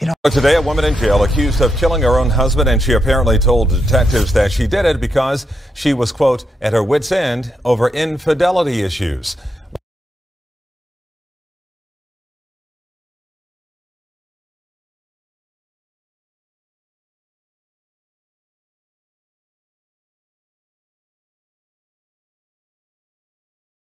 You know, today, a woman in jail accused of killing her own husband, and she apparently told detectives that she did it because she was, quote, at her wits' end over infidelity issues.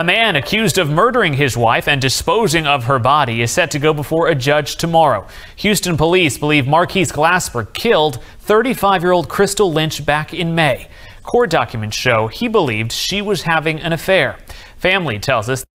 A man accused of murdering his wife and disposing of her body is set to go before a judge tomorrow. Houston police believe Marquise Glasper killed 35-year-old Crystal Lynch back in May. Court documents show he believed she was having an affair. Family tells us